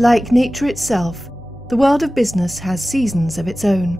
Like nature itself, the world of business has seasons of its own.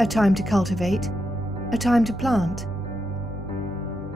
A time to cultivate, a time to plant,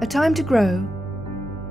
a time to grow,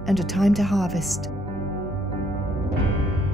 and a time to harvest.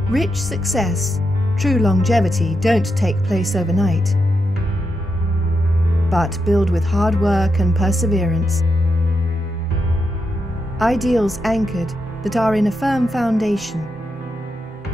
Rich success, true longevity don't take place overnight, but build with hard work and perseverance. Ideals anchored that are in a firm foundation.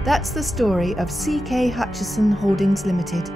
That's the story of CK Hutchison Holdings Limited.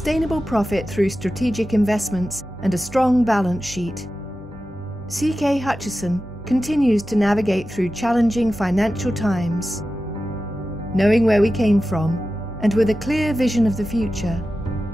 Sustainable profit through strategic investments and a strong balance sheet. CK Hutchison continues to navigate through challenging financial times. Knowing where we came from, and with a clear vision of the future,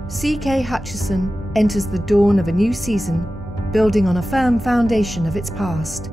CK Hutchison enters the dawn of a new season, building on a firm foundation of its past.